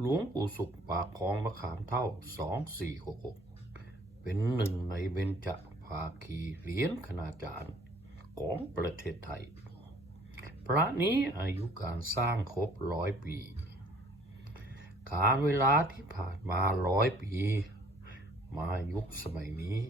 หลวงปู่สุขปากคลองมะขามเท่าสองสี่หกหกเป็นหนึ่งในเบญจภาคีเหรียญคณาจารย์ของประเทศไทย พระนี้อายุการสร้างครบร้อยปี การเวลาที่ผ่านมาร้อยปี มายุคสมัยนี้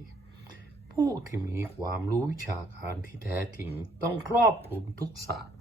ผู้ที่มีความรู้วิชาการที่แท้จริงต้องครอบคลุมทุกศาสตร์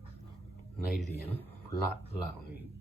ในเหรียญพระเหล่านี้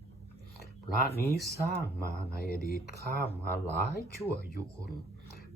พระนี้สร้างมาในอดีตข้ามมาหลายชั่วอายุคน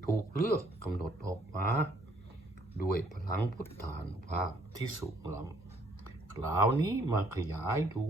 ถูกเลือกกำหนดออกมา ด้วยพลังพุทธานุภาพที่สูงล้ำกล่าวนี้มาขยายดู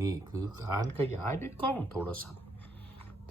นี่คือการขยายด้วยกล้องโทรศัพท์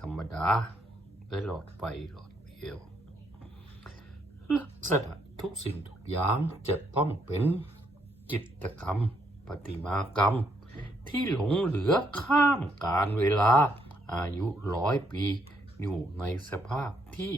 ธรรมดาด้หลอดไฟหลอดเดียวลักษณะทุกสิ่งทุกอย่างจะต้องเป็นจิตกรรมประติมากรรม ที่หลงเหลือข้ามการเวลาอายุร้อยปี อยู่ในสภาพที่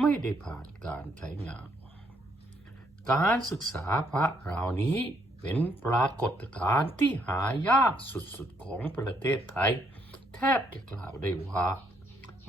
ไม่ได้ผ่านการใช้งาน การศึกษาพระเหล่านี้เป็นปรากฏการณ์ที่หายากสุดๆของประเทศไทย แทบจะกล่าวได้ว่า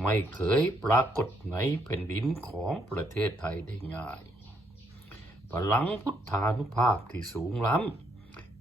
ไม่เคยปรากฏในแผ่นดินของประเทศไทยได้ง่าย พลังพุทธานุภาพที่สูงล้ำ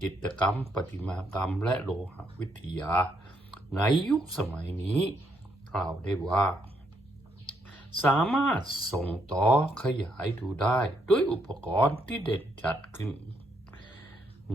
จิตกรรมประติมากรรม และโลหะวิทยา ในยุคสมัยนี้กล่าวได้ว่า สามารถส่งต่อขยายดูได้ด้วยอุปกรณ์ที่เด่นจัดขึ้น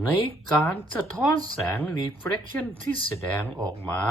ในการสะท้อนแสง reflection ที่แสดงออกมา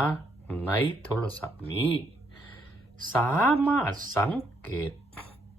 ในโทรศัพท์นี้ สามารถสังเกต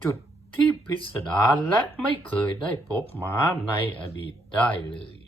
จุดที่พิสดารและไม่เคยได้พบมาในอดีตได้เลย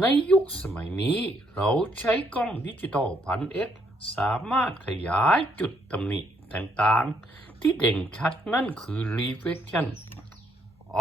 ในยุคสมัยนี้เราใช้กล้องดิจิตอลพันเอ็กสามารถขยายจุดตำหนิต่างๆ ที่เด่นชัดนั่นคือ reflection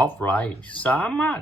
of light สามารถ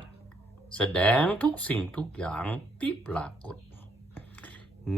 แสดงทุกสิ่งทุกอย่างที่ปรากฏ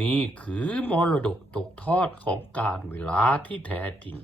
นี่คือมรดกตกทอดของการเวลาที่แท้จริง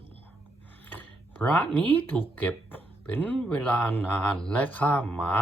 พระนี้ถูกเก็บเป็นเวลานานและข้ามมา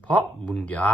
เพราะบุญญา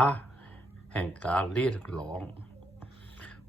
แห่งการเรียกร้อง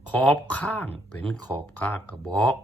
ขอบข้างเป็นขอบข้างกระบอก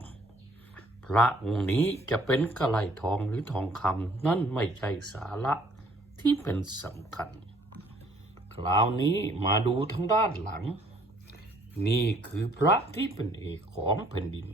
พระองค์นี้จะเป็นกระไลทองหรือทองคำนั่นไม่ใช่สาระที่เป็นสำคัญ คราวนี้มาดูทางด้านหลัง นี่คือพระที่เป็นเอกของแผ่นดิน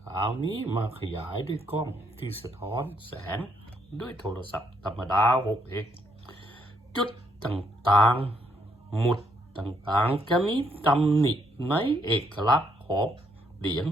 คราวนี้มาขยายด้วยกล้องที่สะท้อนแสงด้วยโทรศัพท์ธรรมดา 6x จุดต่างๆ หมุดต่างๆ จะมีตำหนิในเอกลักษณ์ของเหรียญ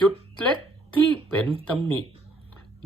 จุดเล็กที่เป็นตำหนิ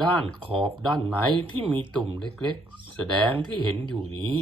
ด้านขอบด้านในที่มีตุ่มเล็กๆ แสดงที่เห็นอยู่นี้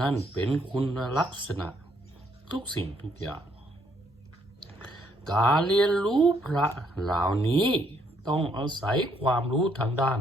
นั่นเป็นคุณลักษณะ ทุกสิ่งทุกอย่าง การเรียนรู้พระเหล่านี้ต้องอาศัยความรู้ทางด้าน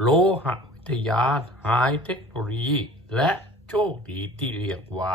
โลหะวิทยาไฮเทคโนโลยีและ โชคดีที่เรียกว่า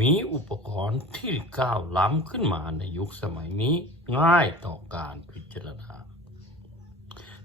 มีอุปกรณ์ที่ก้าวล้ำขึ้นมาในยุคสมัยนี้ง่ายต่อการพิจารณา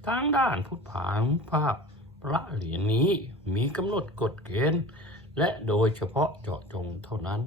ทางด้านพุทธานุภาพพระเหรียญนี้มีกำหนดกฎเกณฑ์ และโดยเฉพาะเจาะจงเท่านั้น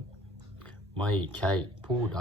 ไม่ใช่ผู้ใด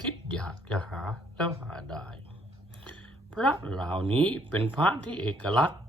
คิดอยากจะหาแล้วหาได้ พระเหล่านี้เป็นพระที่เอกลักษณ์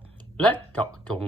และเจาะจง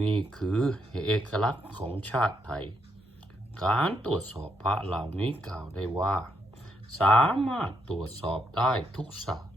นี่คือเอกลักษณ์ของชาติไทย การตรวจสอบพระเหล่านี้กล่าวได้ว่า สามารถตรวจสอบได้ทุกศาสตร์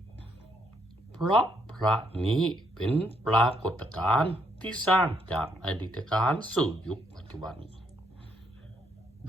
เพราะพระนี้เป็นปรากฏการณ์ที่สร้างจากอดีตการสู่ยุคปัจจุบัน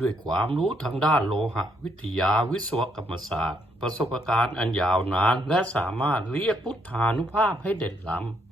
ด้วยความรู้ทางด้านโลหะวิทยาวิศวกรรมศาสตร์ ประสบการณ์อันยาวนาน และสามารถเรียกพุทธานุภาพให้เด่นล้ำ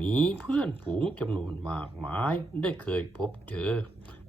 มีเพื่อนฝูงจำนวนมากมายได้เคยพบเจอ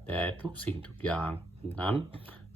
แต่ทุกสิ่งทุกอย่างนั้น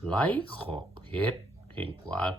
ไร้ขอบเขตแห่งความ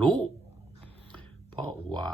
รู้ เพราะว่า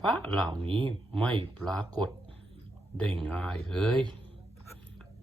พระเหล่านี้ไม่ปรากฏได้ง่ายเลย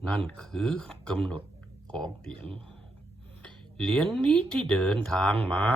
นั่นคือกำหนดของเหรียญเหรียญนี้ที่เดินทางมา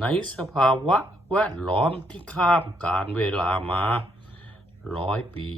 ในสภาวะแวดล้อมที่ข้ามการเวลามา ร้อยปี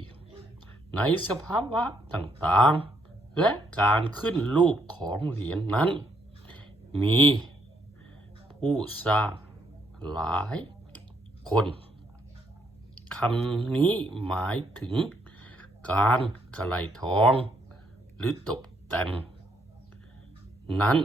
ในสภาวะต่างๆ และการขึ้นรูปของเหรียญนั้น มีผู้สร้างหลายคนคำนี้หมายถึงการกระไลทองหรือตกแต่ง นั้น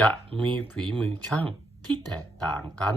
จะมีฝีมือช่างที่แตกต่างกัน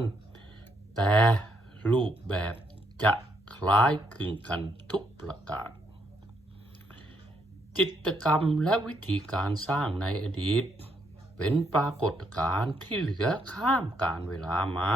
แต่รูปแบบจะ คล้ายคลึงกันทุกประการจิตกรรมและวิธีการสร้างในอดีต เป็นปรากฏการณ์ที่เหลือข้ามการเวลามา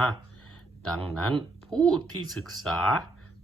ดังนั้นผู้ที่ศึกษา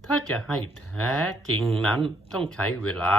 ถ้าจะให้แท้จริงนั้นต้องใช้เวลา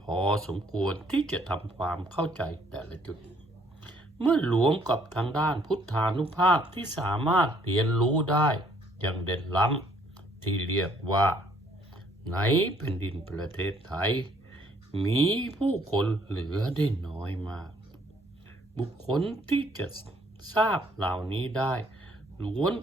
พอสมควรที่จะทำความเข้าใจแต่ละจุด เมื่อรวมกับทางด้านพุทธานุภาพที่สามารถเรียนรู้ได้อย่างเด่นล้ำ ที่เรียกว่า ในแผ่นดินประเทศไทย มีผู้คนเหลือได้น้อยมาก บุคคลที่จะทราบเหล่านี้ได้ล้วน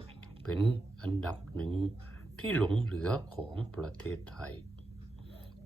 เป็นอันดับหนึ่งที่หลงเหลือของประเทศไทย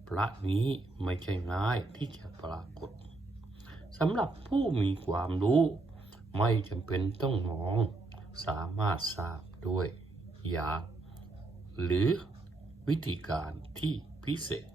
พระนี้ไม่ใช่ง่ายที่จะปรากฏสำหรับผู้มีความรู้ ไม่จำเป็นต้องมอง สามารถทราบด้วยยา หรือวิธีการที่พิเศษ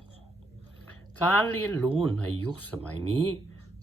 การเรียนรู้ในยุคสมัยนี้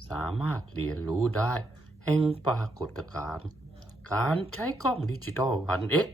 สามารถเรียนรู้ได้ แห่งปรากฏการณ์การใช้กล้องดิจิตอลวันเอ็ก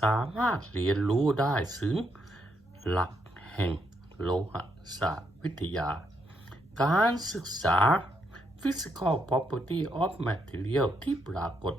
สามารถเรียนรู้ได้ถึงหลักแห่งโลหะศาสตร์วิทยา การศึกษา Physical Property of Material ที่ปรากฏ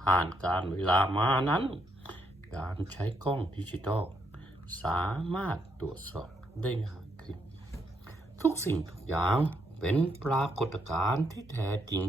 ผ่านการเวลามานั้น การใช้กล้องดิจิตอลสามารถตรวจสอบได้ง่ายขึ้น ทุกสิ่งทุกอย่างเป็นปรากฏการณ์ที่แท้จริง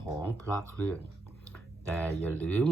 ของพระเครื่อง แต่อย่าลืม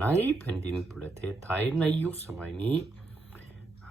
ในแผ่นดินประเทศไทยในยุคสมัยนี้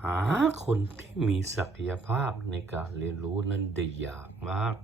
หาคนที่มีศักยภาพในการเรียนรู้นั้นได้ยากมาก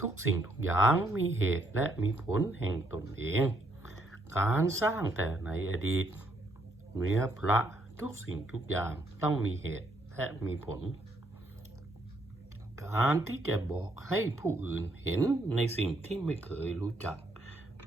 ทุกสิ่งทุกอย่างมีเหตุและมีผลแห่งตนเอง การสร้างแต่ในอดีต เมื่อพระทุกสิ่งทุกอย่างต้องมีเหตุและมีผล การที่จะบอกให้ผู้อื่นเห็นในสิ่งที่ไม่เคยรู้จัก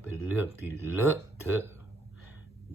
เป็นเรื่องที่เลอะเทอะ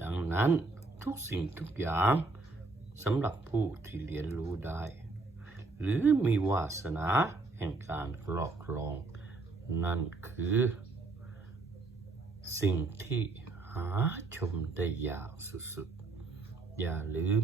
ดังนั้นทุกสิ่งทุกอย่างสำหรับผู้ที่เรียนรู้ได้ หรือมีวาสนาแห่งการครอบครอง นั่นคือ สิ่งที่หาชมได้ยากสุดๆ อย่าลืม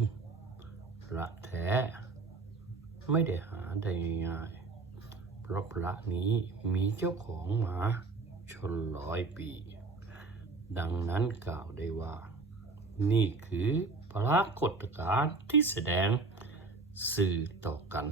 พระแท้ ไม่ได้หาได้ง่ายเพราะพระนี้มีเจ้าของมาชนร้อยปี ดังนั้นกล่าวได้ว่า นี่คือปรากฏการณ์ที่แสดงสื่อต่อกัน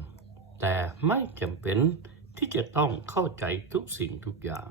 แต่ไม่จำเป็นที่จะต้องเข้าใจทุกสิ่งทุกอย่าง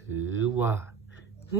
ถือว่า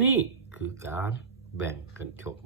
นี่คือการแบ่งกันชม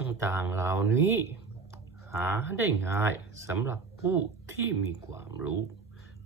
ต่างๆเหล่านี้ หาได้ง่ายสำหรับผู้ที่มีความรู้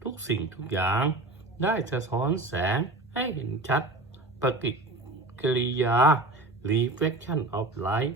ทุกสิ่งทุกอย่างได้สะท้อนแสงให้เห็นชัดปฏิกิริยา reflection of light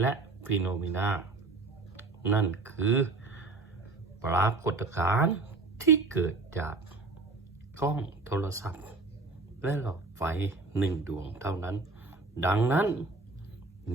และ phenomena นั่นคือปรากฏการณ์ที่เกิดจากกล้องโทรศัพท์ และหลอดไฟหนึ่งดวงเท่านั้น ดังนั้น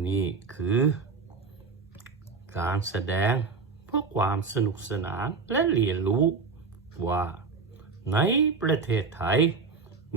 นี่คือ การแสดงเพื่อความสนุกสนานและเรียนรู้ว่าในประเทศไทย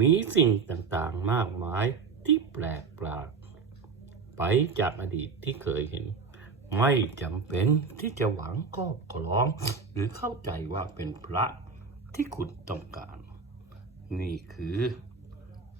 มีสิ่งต่างๆมากมายที่แปลกประหลาดไปจากอดีตที่เคยเห็น ไม่จำเป็นที่จะหวังครอบครอง หรือเข้าใจว่าเป็นพระที่คุณต้องการ นี่คือ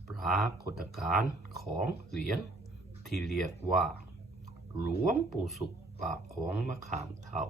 ปรากฏการณ์ของเหรียญ ที่เรียกว่า หลวงปู่สุขปากของมะขามเท่า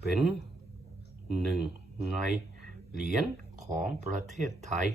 เป็นหนึ่งในเหรียญของประเทศไทย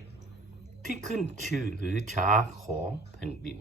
ที่ขึ้นชื่อหรือช้าของแผ่นดิน